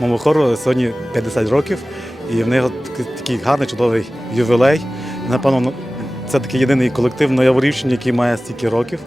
моєму хору сьогодні 50 років, і в нього такий, гарний чудовий ювілей. Напевно, ну, це такий єдиний колектив на Яворівщині, який має стільки років.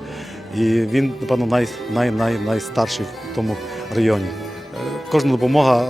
І він, напевно, най, най, най, найстарший в тому районі. Е, Кожна допомога, е,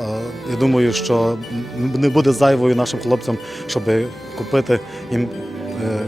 я думаю, що не буде зайвою нашим хлопцям, щоб купити їм е,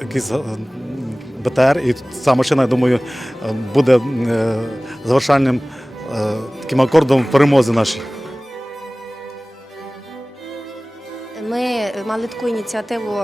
якийсь БТР. І ця машина, я думаю, буде завершальним таким акордом перемози нашої. Ми мали таку ініціативу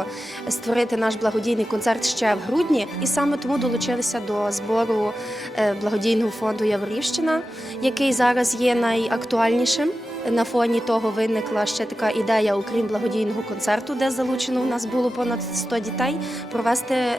створити наш благодійний концерт ще в грудні, і саме тому долучилися до збору е, благодійного фонду Яворівщина, який зараз є найактуальнішим. На фоні того виникла ще така ідея, окрім благодійного концерту, де залучено у нас було понад 100 дітей, провести е,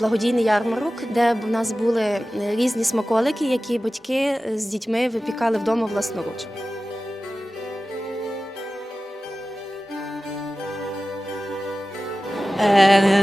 благодійний ярмарок, де у нас були е, різні смаколики, які батьки е, з дітьми випікали вдома власноруч.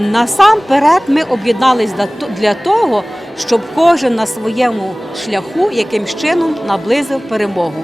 Насамперед ми об'єднались для для того, щоб кожен на своєму шляху якимсь чином наблизив перемогу.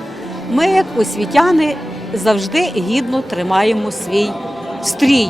Ми, як освітяни, завжди гідно тримаємо свій стрій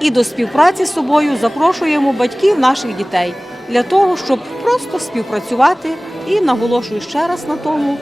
і до співпраці з собою запрошуємо батьків наших дітей для того, щоб просто співпрацювати і наголошую ще раз на тому,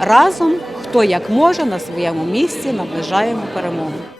разом хто як може на своєму місці наближаємо перемогу.